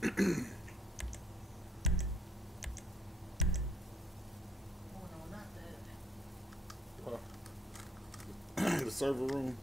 the server room.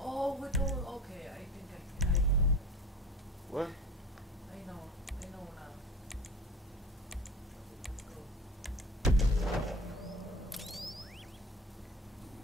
Oh, with those. Okay, I think I, I, What? I know, I know now. Let's go.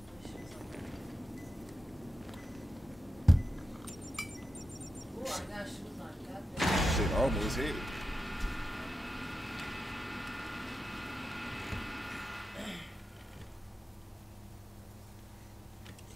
My shoes on. Ooh, I got shoes on. Goddamn. He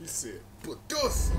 said, Putos!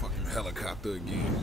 Fucking helicopter again.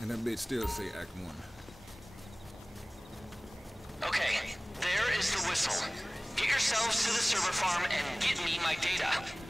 And that bitch still say Act 1. Okay, there is the whistle. Get yourselves to the server farm and get me my data.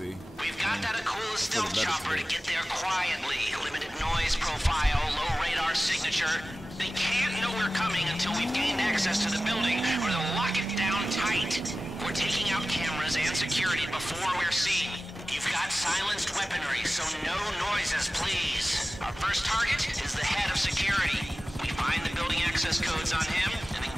See? We've got that a cool stealth chopper to get there quietly. Limited noise profile, low radar signature. They can't know we're coming until we've gained access to the building, or they'll lock it down tight. We're taking out cameras and security before we're seen. You've got silenced weaponry, so no noises, please. Our first target is the head of security. We find the building access codes on him, and then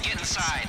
get inside.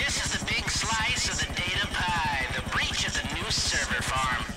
This is the big slice of the data pie, the breach of the new server farm.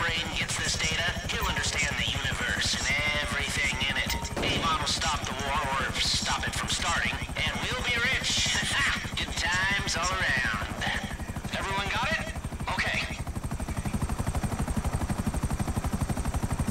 Brain gets this data, he'll understand the universe and everything in it. Avon will stop the war, or stop it from starting, and we'll be rich. Good times all around. Everyone got it? Okay.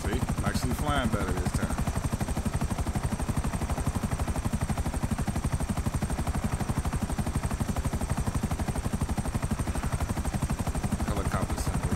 See? Actually flying better this time. Helicopter somewhere.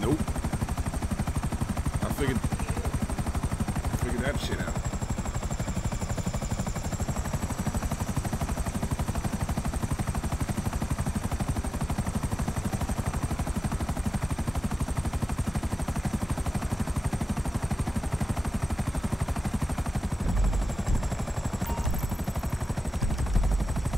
Nope. I figured I figured that shit out.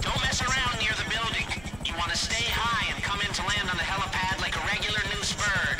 Don't mess around near the building. You want to stay high and come in to land on the helipad like a regular noose bird.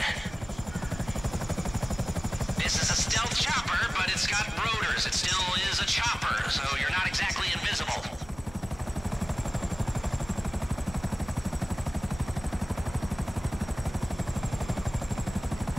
This is a stealth chopper, but it's got rotors. It still is a chopper, so you're not exactly invisible.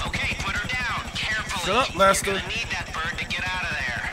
Okay, put her down, carefully. Shut up, Lester. You're gonna need that bird to get out of there.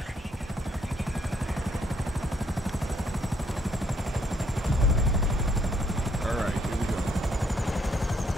Alright, here we go.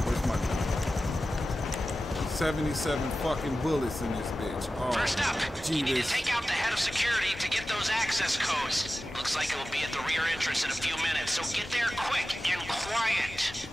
Where's my gun? 77 fucking bullets in this bitch. Oh, First up, you need to take out the head of security to get those access codes. Looks like it'll be at the rear entrance in a few minutes, so get there quick and quiet.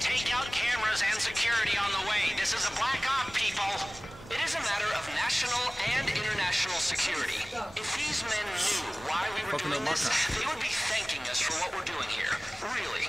Take out security on the way. This is a black op, people. It is a matter of national and international security. If these men knew why we were Fucking doing this, they would be thanking us for what we're doing here. Really.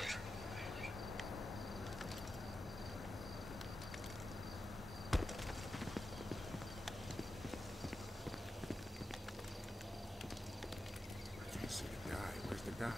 I can't see the guy. Where's the guy?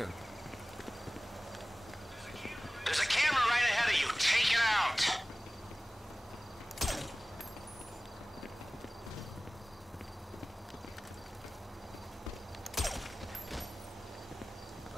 Yeah. There's a camera right ahead of you. Take it out.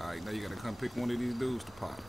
Alright, now you gotta come pick one of these dudes to pop.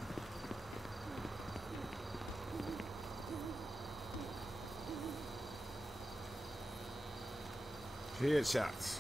Headshots.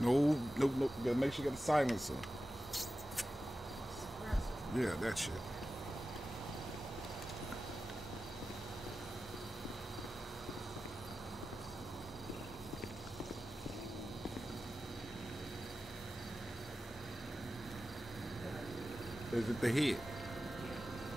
No, no, no. You gotta make sure you got a silencer. Yeah, that shit. Is it the head?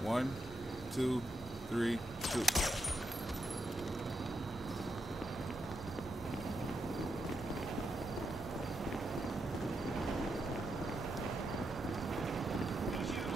One, two, three, two.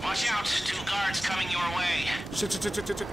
Watch out, two guards coming your way. Shit, shit, shit, shit, shit, shit.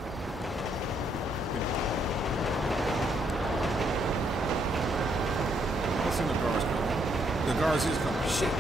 I seen the guards coming. The guards is coming. Shit.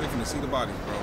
They can see the bodies, bro.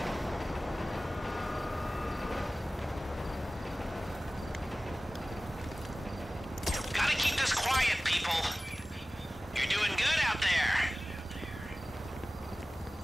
Gotta keep this quiet, people. You're doing good out there.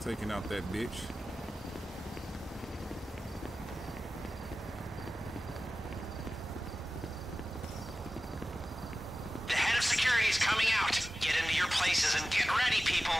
Taking out that bitch. The head of security is coming out. Get into your places and get ready, people.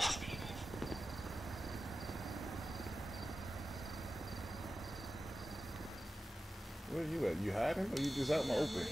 Where are you at? You hiding or you just out in the open?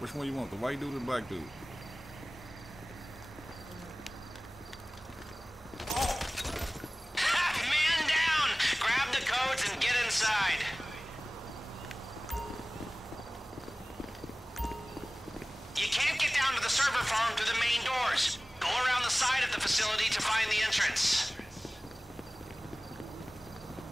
Which one you want? The white dude or the black dude?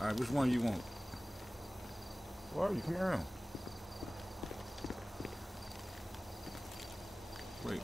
Alright, which one you want? Where are you? Come around. Wait.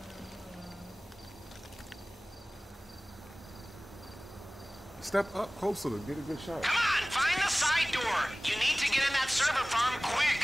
Step up closer to get a good shot. Come on, find the side door. You need to get in that server farm quick.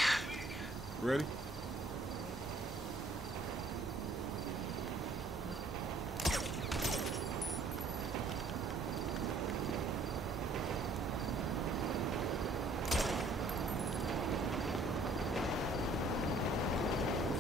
Ready?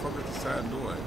Fuck is the side door at?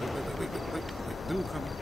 Wait, wait, wait, wait, wait, wait, wait, dude coming.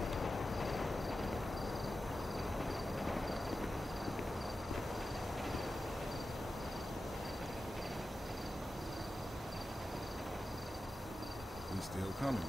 He's still coming.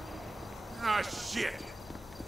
Ah, shit!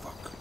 Fuck.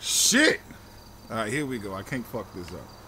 Shit! Alright, here we go. I can't fuck this up.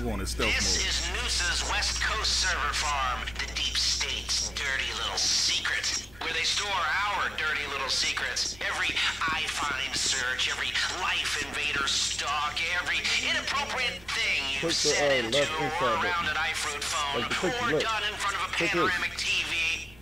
Yeah, I'm in stealth This mode. is NOOSE's West Coast server farm, the Deep State's dirty little secret. Where they store our dirty little secrets. Every eyeFind search, every Lifeinvader stalk, every inappropriate thing you the, said uh, into left or around an iFruit phone, Like the or look. done in front of a this. panoramic TV.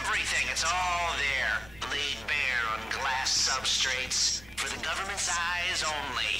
Everything, it's all there. Laid bare on glass substrates. For the government's eyes only.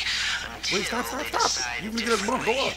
Until Wait, stop, stop, stop. You can get us bump. Go up.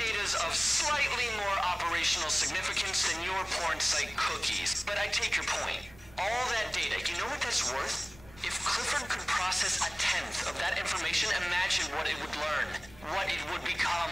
Data's of slightly more operational significance than your porn site cookies. But I take your point. All that data, you know what that's worth? If Clifford could process a tenth of that information, imagine what it would learn. What it would become.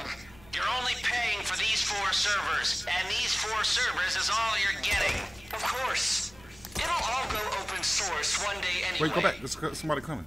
You're only paying for these four servers, and these four servers is all you're getting. Of course. It'll all go open source one day anyway. Wait, go back. There's somebody coming.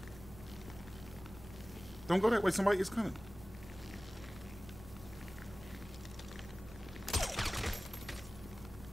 Don't go that way. Somebody is coming.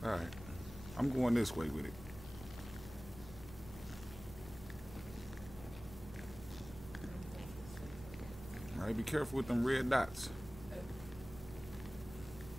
All right. I'm going this way with it. All right, be careful with them red dots.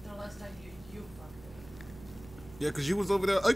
The last time you you fucked it. Yeah, because you was over there, uh,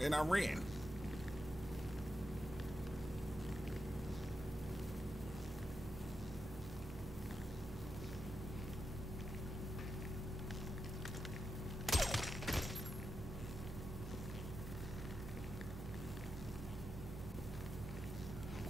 and I ran.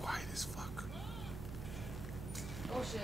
Quiet as fuck. Oh shit.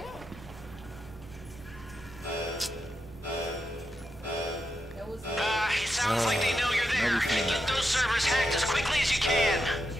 That was Uh, it sounds like they know you're there. Get those servers hacked as quickly as you can.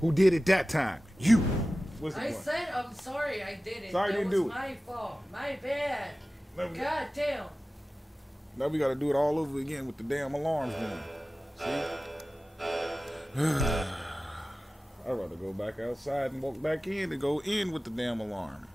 Who did it that time? You. What's the I said I'm sorry I did it. Sorry that didn't was do it. my fault. My bad. Let God damn. Now we gotta do it all over again with the damn alarms going. See? I'd rather go back outside and walk back in than go in with the damn alarm.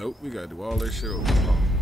Nope, we gotta do all that shit over.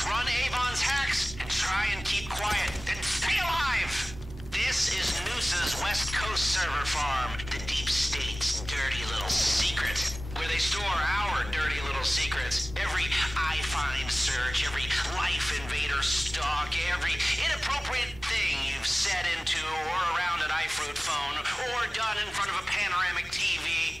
Server farm, the deep state's dirty little secret. Where they store our dirty little secrets. Every eyeFind search, every Lifeinvader stalk, every inappropriate thing you've said into or around an iFruit phone, or done in front of a panoramic TV.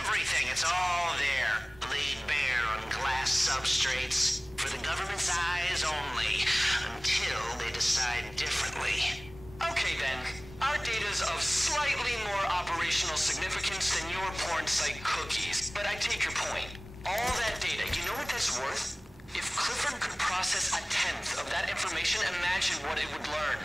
Everything, it's all there. Laid bare on glass substrates. For the government's eyes only. Until they decide differently. Okay then. Our data's of slightly more operational significance than your porn site cookies. But I take your point. All that data, you know what that's worth? If Clifford could process a tenth of that information, imagine what it would learn.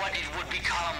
What it would become.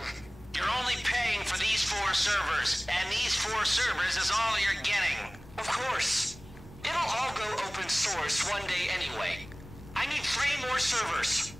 You're only paying for these four servers, and these four servers is all you're getting. Of course. It'll all go open source one day anyway. I need three more servers.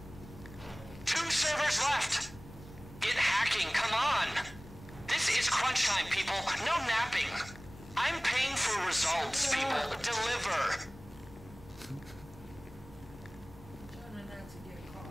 Two servers left. Get hacking, come on. This is crunch time, people. No napping. I'm paying for results, people. Deliver. Trying not to get caught.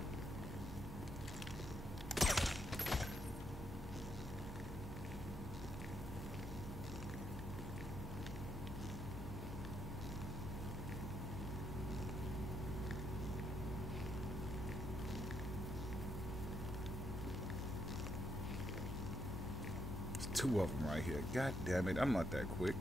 There's two of them right here. God damn it, I'm not that quick.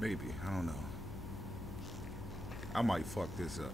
Maybe, I don't know. I might fuck this up.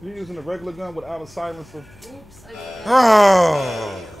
You're using a regular gun without a silencer? Oops, Oh!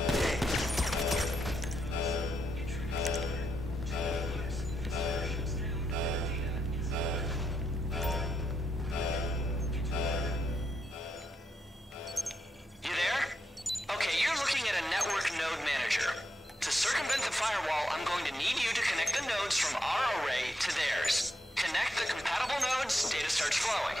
firewall, I'm going to need you to connect the nodes from our array to theirs. Connect the compatible nodes, data starts flowing.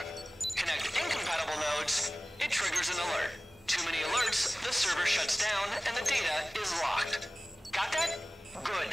Connect incompatible nodes, it triggers an alert. Too many alerts, the server shuts down, and the data is locked. Got that? Good.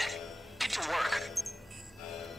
Get to work.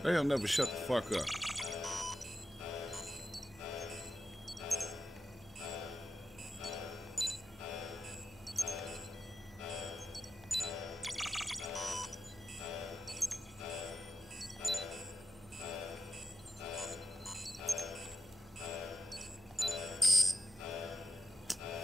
They'll never shut the fuck up.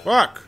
Fuck!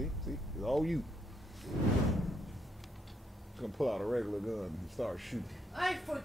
See, see. It's all you. Gonna pull out a regular gun and start shooting. I for,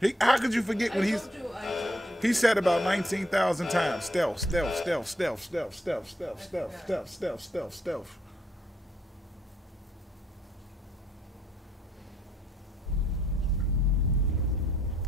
He, how could you forget when he's you, I told you. he said about nineteen thousand times stealth, stealth, stealth, stealth, stealth, stealth, stealth, stealth, stealth, stealth, stealth, stealth.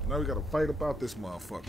Now we gotta fight about this motherfucker.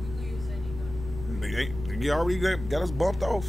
We could use any gun. Nigga, ain't- You already got, got us bumped off.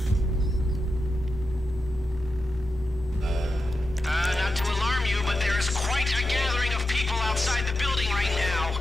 Uh, not to alarm you, but there is quite a gathering of people outside the building right now.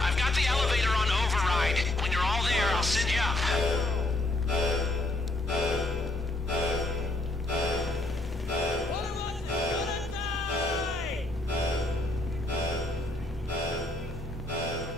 I've got the elevator on override. When you're all there, I'll send you up.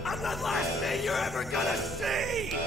I'm the last thing you're ever gonna see!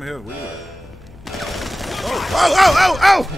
I'm here. You at? Oh, oh, oh, oh, oh!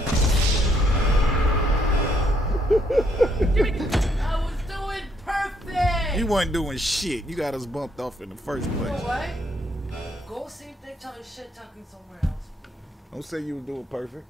I was doing perfect. oh! You wasn't doing shit. You got us bumped off in the first You know place. what? Go see if they're talking shit talking somewhere else. Don't say you were doing perfect.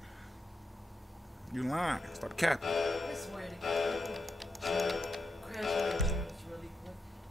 You lying. Stop capping. I swear to God. Crash really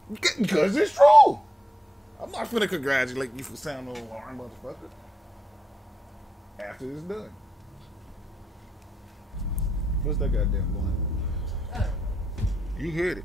quick. Because it's true. I'm not finna congratulate you for sounding alarm, motherfucker. After it's done. What's that goddamn blunt? Oh, You hit it.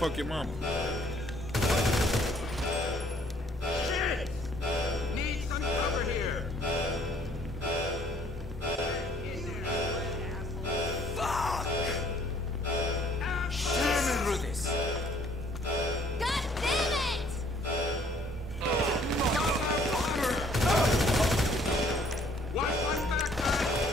Fuck your mama.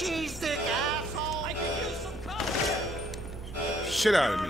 Cheese stick, asshole! I can use some cover. Shit out of me.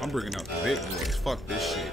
I'm bringing out the big boys. Fuck this shit.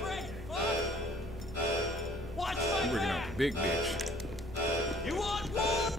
I'm bringing out the big bitch. You want more?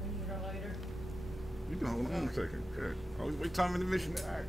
We need a lighter. You can hold on a second. Okay. Always wait time in the mission to act.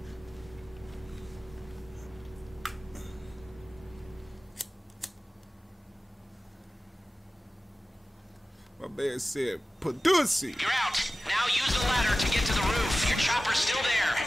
My man said, Pudussy. You're out. Now use the ladder to get to the roof. Your chopper's still there.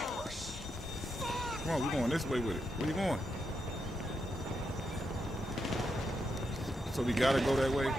Come on, we going this way with it. Where you going? So we gotta go that way?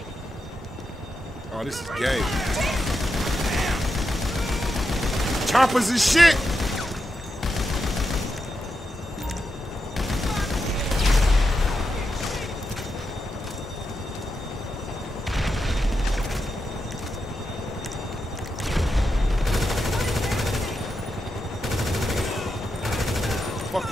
Oh, this is gay. Choppers and shit!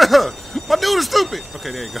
My dude is stupid! Okay, there you go.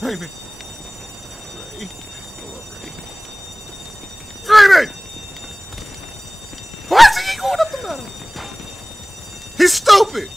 Raymond. Ray. Go up, Ray. Raymond! Why is he going up the ladder? He's stupid!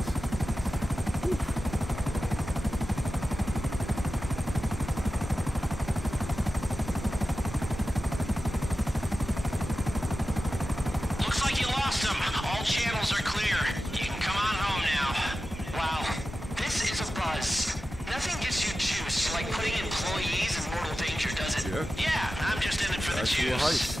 In mortal danger, does it? Yeah. Yeah, I'm just in it for the That's juice.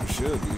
You should be.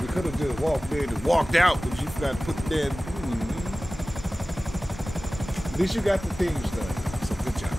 We could have just walked in and walked out, but you forgot to put the damn. Mm. At least you got the things done. So good job.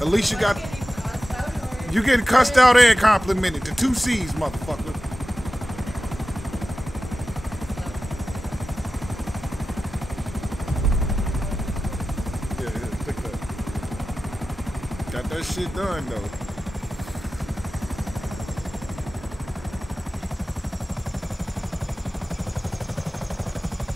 At least you got. You getting cussed out and complimented. The two C's, motherfucker. Yeah, yeah, pick that. Got that shit done though.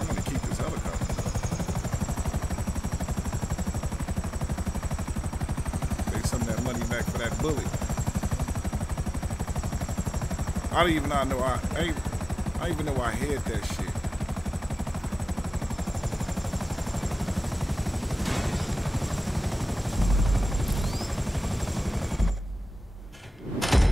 I'm gonna keep this helicopter. Pay some of that money back for that bullet. I don't even know. I I, I, even know I had that shit.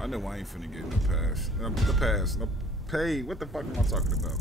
I know I ain't finna get no pass. Um, the pass. No pay. What the fuck am I talking about?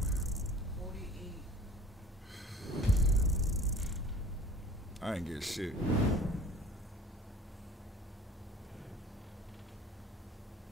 48. I ain't get shit.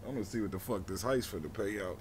I'm gonna see what the fuck this heist for the payout.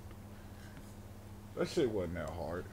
That shit wasn't that hard.